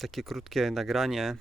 takie krótkie nagranie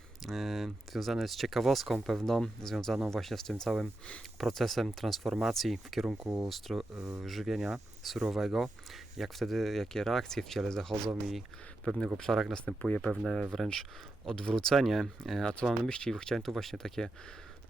y, związane z ciekawostką pewną, związaną właśnie z tym całym procesem transformacji w kierunku stru, y, żywienia surowego. Jak wtedy, jakie reakcje w ciele zachodzą i w pewnych obszarach następuje pewne wręcz odwrócenie. Y, a co mam na myśli? Chciałem tu właśnie takie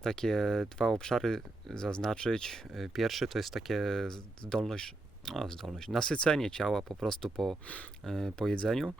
takie dwa obszary zaznaczyć. Y, Pierwszy to jest takie zdolność, o, zdolność, nasycenie ciała po prostu po, y, po jedzeniu,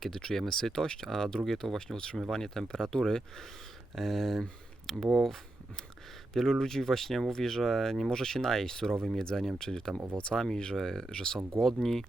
kiedy czujemy sytość, a drugie to właśnie utrzymywanie temperatury, y, bo wielu ludzi właśnie mówi, że nie może się najeść surowym jedzeniem, czyli tam owocami, że, że są głodni.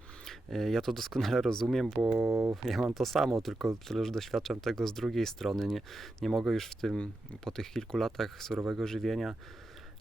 Y, Ja to doskonale rozumiem, bo ja mam to samo, tylko tyle, że doświadczam tego z drugiej strony. Nie, nie mogę już w tym, po tych kilku latach surowego żywienia,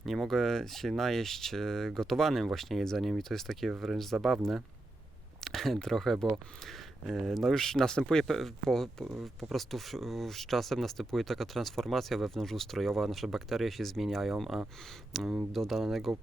nie mogę się najeść e, gotowanym właśnie jedzeniem i to jest takie wręcz zabawne trochę, bo e, no już następuje po, po, prostu z czasem następuje taka transformacja wewnątrzustrojowa, nasze bakterie się zmieniają, a mm, do danego,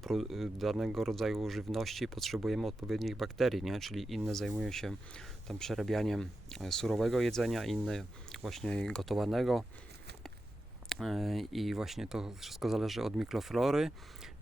danego rodzaju żywności potrzebujemy odpowiednich bakterii, nie? czyli inne zajmują się tam przerabianiem e, surowego jedzenia, inne właśnie gotowanego. E, I właśnie to wszystko zależy od mikroflory.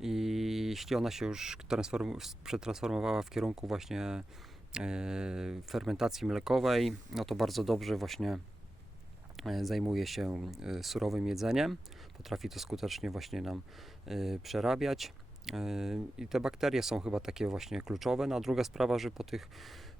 I jeśli ona się już transform- przetransformowała w kierunku właśnie e, fermentacji mlekowej, no to bardzo dobrze właśnie e, zajmuje się e, surowym jedzeniem. Potrafi to skutecznie właśnie nam e, przerabiać. E, I te bakterie są chyba takie właśnie kluczowe. No a druga sprawa, że po tych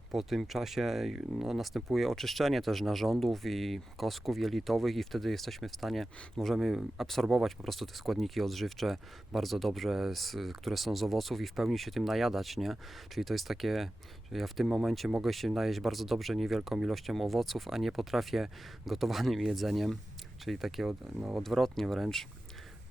po tym czasie no, następuje oczyszczenie też narządów i kostków jelitowych i wtedy jesteśmy w stanie, możemy absorbować po prostu te składniki odżywcze bardzo dobrze, z, które są z owoców i w pełni się tym najadać, nie? Czyli to jest takie, ja w tym momencie mogę się najeść bardzo dobrze niewielką ilością owoców, a nie potrafię gotowanym jedzeniem, czyli takie od, no, odwrotnie wręcz.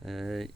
Yy,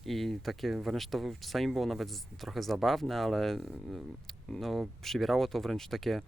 I takie wręcz to czasami było nawet trochę zabawne, ale no, przybierało to wręcz takie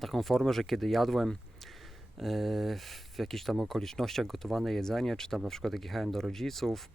taką formę, że kiedy jadłem e, w jakichś tam okolicznościach gotowane jedzenie, czy tam na przykład jak jechałem do rodziców,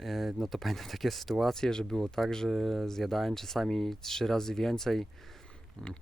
e, no to pamiętam takie sytuacje, że było tak, że zjadałem czasami trzy razy więcej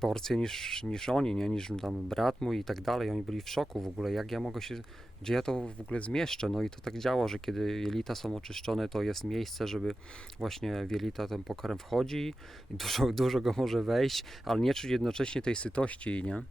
porcje niż, niż oni, nie? niż tam brat mój i tak dalej. Oni byli w szoku w ogóle, jak ja mogę się, gdzie ja to w ogóle zmieszczę. No i to tak działa, że kiedy jelita są oczyszczone, to jest miejsce, żeby właśnie w jelita ten pokarm wchodzi i dużo, dużo go może wejść, ale nie czuć jednocześnie tej sytości, nie?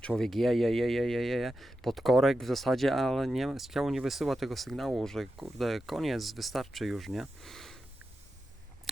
Człowiek je, je, je, je, je, je, pod korek w zasadzie, ale nie, ciało nie wysyła tego sygnału, że kurde, koniec, wystarczy już, nie?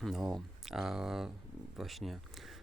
No, a właśnie.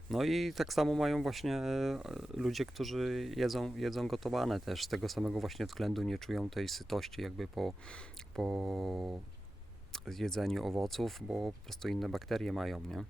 No i tak samo mają właśnie e, ludzie, którzy jedzą, jedzą gotowane też, z tego samego właśnie względu nie czują tej sytości jakby po, po jedzeniu owoców, bo po prostu inne bakterie mają, nie?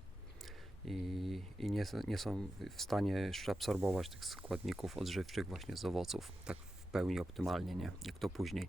I, i nie, nie są w stanie jeszcze absorbować tych składników odżywczych właśnie z owoców tak pełni optymalnie, nie? Jak to później.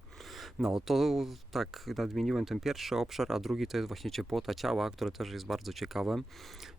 No to tak nadmieniłem ten pierwszy obszar, a drugi to jest właśnie ciepłota ciała, które też jest bardzo ciekawym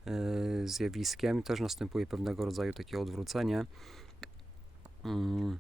e, zjawiskiem. Też następuje pewnego rodzaju takie odwrócenie. Mm.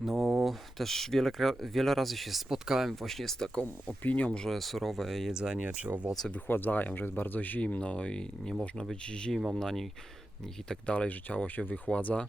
No, też wiele, wiele razy się spotkałem właśnie z taką opinią, że surowe jedzenie czy owoce wychładzają, że jest bardzo zimno i nie można być zimą na nich, nich i tak dalej, że ciało się wychładza.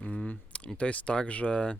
Mm, I to jest tak, że,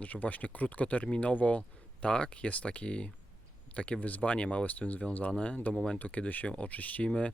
że właśnie krótkoterminowo tak, jest taki, takie wyzwanie małe z tym związane do momentu, kiedy się oczyścimy,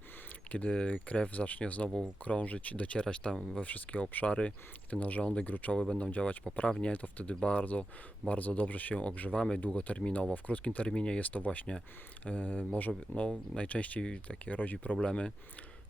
kiedy krew zacznie znowu krążyć, docierać tam we wszystkie obszary, te narządy gruczołe będą działać poprawnie, to wtedy bardzo, bardzo dobrze się ogrzewamy długoterminowo. W krótkim terminie jest to właśnie e, może no, najczęściej takie rodzi problemy,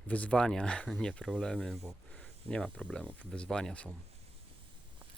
wyzwania, nie problemy, bo nie ma problemów, wyzwania są.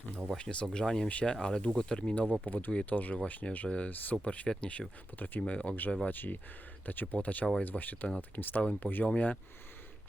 No właśnie z ogrzaniem się, ale długoterminowo powoduje to, że właśnie, że super świetnie się potrafimy ogrzewać i ta ciepłota ciała jest właśnie na takim stałym poziomie.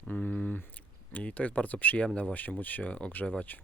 Mm, I to jest bardzo przyjemne właśnie móc się ogrzewać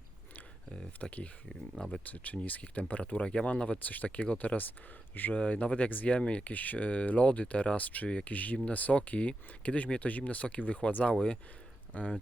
y, w takich nawet czy niskich temperaturach. Ja mam nawet coś takiego teraz, że nawet jak zjemy jakieś y, lody teraz, czy jakieś zimne soki, kiedyś mnie te zimne soki wychładzały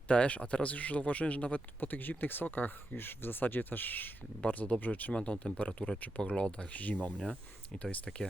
też, a teraz już zauważyłem, że nawet po tych zimnych sokach już w zasadzie też bardzo dobrze trzymam tą temperaturę, czy po lodach zimą, nie? I to jest takie,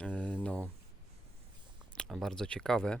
y, no, bardzo ciekawe.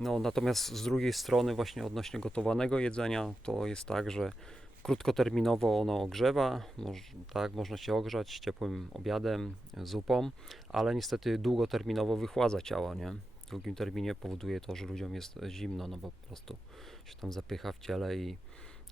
No, natomiast z drugiej strony, właśnie odnośnie gotowanego jedzenia, to jest tak, że Krótkoterminowo ono ogrzewa, tak, można się ogrzać ciepłym obiadem, zupą, ale niestety długoterminowo wychładza ciała, nie? W długim terminie powoduje to, że ludziom jest zimno, no bo po prostu się tam zapycha w ciele i,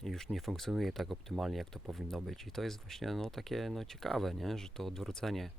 i już nie funkcjonuje tak optymalnie, jak to powinno być. I to jest właśnie no, takie no, ciekawe, nie? że to odwrócenie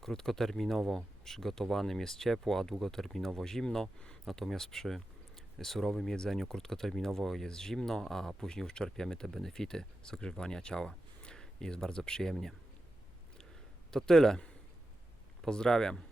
krótkoterminowo przygotowanym jest ciepło, a długoterminowo zimno, natomiast przy surowym jedzeniu krótkoterminowo jest zimno, a później już czerpiemy te benefity z ogrzewania ciała i jest bardzo przyjemnie. To tyle. Pozdrawiam.